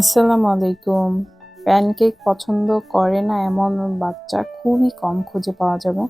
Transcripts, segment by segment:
আসসালামু আলাইকুম। প্যানকেক পছন্দ করে না এমন বাচ্চা খুবই কম খুঁজে পাওয়া যাবে।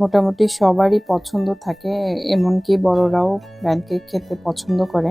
মোটামুটি সবারই পছন্দ থাকে, এমনকি বড়রাও প্যানকেক খেতে পছন্দ করে।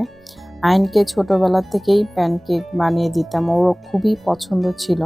আইনকে ছোটবেলা থেকেই প্যানকেক বানিয়ে দিতাম ওর খুবই পছন্দ ছিল।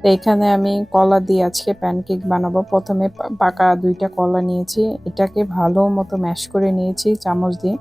তো এখানে আমি কলা দিয়ে আজকে প্যানকেক বানাবো। প্রথমে পাকা দুইটা কলা নিয়েছি, এটাকে ভালো মতো ম্যাশ করে নিয়েছি চামচ দিয়ে।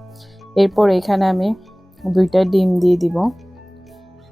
এরপর এখানে আমি দুইটা ডিম দিয়ে দিব।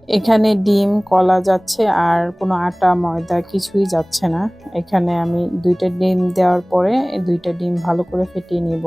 এখানে ডিম, কলা যাচ্ছে আর কোনো আটা, ময়দা কিছুই যাচ্ছে না। এখানে আমি দুইটা ডিম দেওয়ার পরে দুইটা ডিম ভালো করে ফেটিয়ে নিব।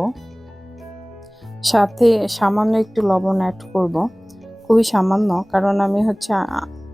সাথে সামান্য একটু লবণ অ্যাড করব। খুবই সামান্য, কারণ আমি হচ্ছে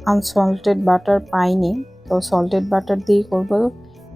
আনসল্টেড বাটার পাইনি। তো সল্টেড বাটার দিয়েই করব,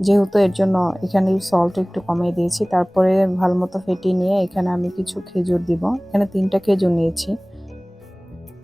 যেহেতু এর জন্য এখানে সল্ট একটু কমিয়ে দিয়েছি। তারপরে ভালো মতো ফেটিয়ে নিয়ে এখানে আমি কিছু খেজুর দিব। এখানে তিনটা খেজুর নিয়েছি।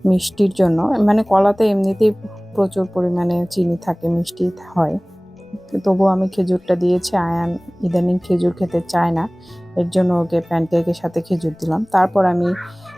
মিষ্টির জন্য। মানে কলাতে এমনিতেই প্রচুর পরিমাণে চিনি থাকে, মিষ্টি হয়। তবুও আমি খেজুরটা দিয়েছি, আয়ান ইদানিং খেজুর খেতে চায় না। এর জন্য ওকে প্যানকেকের সাথে খেজুর দিলাম। তারপর আমি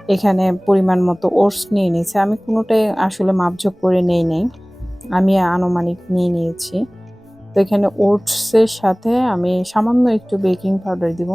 এখানে পরিমাণ মতো ওটস নিয়ে নিয়েছি। আমি কোনোটাই আসলে মাপঝোপ করে নেই নেই। আমি আনুমানিক নিয়ে নিয়েছি। তো এখানে ওটসের সাথে আমি সামান্য একটু বেকিং পাউডার দিব।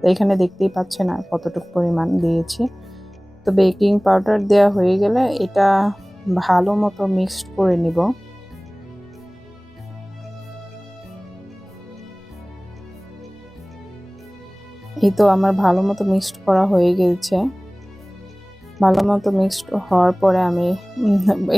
তো এখানে দেখতেই পাচ্ছেন আর কতটুকু পরিমাণ দিয়েছি। তো বেকিং পাউডার দেওয়া হয়ে গেলে এটা ভালো মতো মিক্সড করে নিব। এই তো আমার ভালো মতো মিক্সড করা হয়ে গেছে। ভালো মতো মিক্সড হওয়ার পরে আমি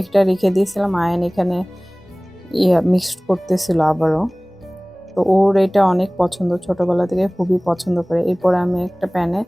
একটা রেখে দিয়েছিলাম, আয়ন এখানে ইয়ে মিক্সড করতেছিল আবারও। তো ওর এটা অনেক পছন্দ, ছোটবেলা থেকে খুবই পছন্দ করে। এরপরে আমি একটা প্যানে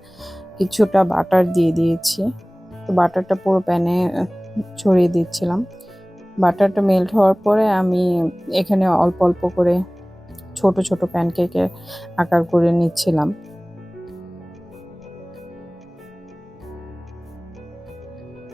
কিছুটা বাটার দিয়ে দিয়েছি। তো বাটারটা পুরো প্যানে ছড়িয়ে দিচ্ছিলাম। বাটারটা মেল্ট হওয়ার পরে আমি এখানে অল্প অল্প করে ছোট ছোট প্যানকেকের আকার করে নিচ্ছিলাম।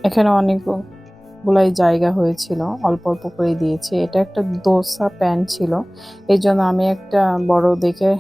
এখানে অনেকগুলাই জায়গা হয়েছিল, অল্প অল্প করে দিয়েছি। এটা একটা দোসা প্যান ছিল। এই জন্য আমি একটা বড় দেখে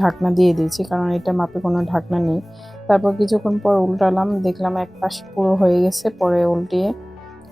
ঢাকনা দিয়ে দিয়েছি, কারণ এটা মাপে কোনো ঢাকনা নেই। তারপর কিছুক্ষণ পর উল্টালাম, দেখলাম এক পাশ পুরো হয়ে গেছে পরে উল্টিয়ে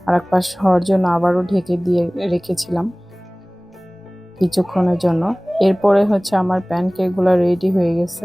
আর এক পাশ হওয়ার জন্য আবারও ঢেকে দিয়ে রেখেছিলাম কিছুক্ষণের জন্য। এরপরে হচ্ছে আমার প্যানকেকগুলো রেডি হয়ে গেছে।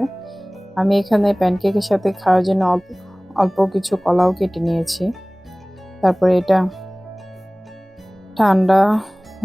আমি এখানে প্যানকেকের সাথে খাওয়ার জন্য অল্প অল্প কিছু কলাও কেটে নিয়েছি। তারপরে এটা ঠান্ডা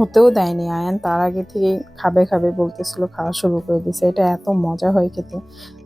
হতেও দেয়নি আয়ান। তার আগে থেকেই খাবে খাবে বলতেছিল, খাওয়া শুরু করে দিয়েছে এটা এত মজা হয় খেতে।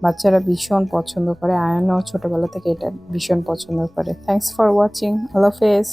বাচ্চারা ভীষণ পছন্দ করে। আয়ানও ছোটবেলা থেকে এটা ভীষণ পছন্দ করে। থ্যাংকস ফর ওয়াচিং আল্লাহ হাফেজ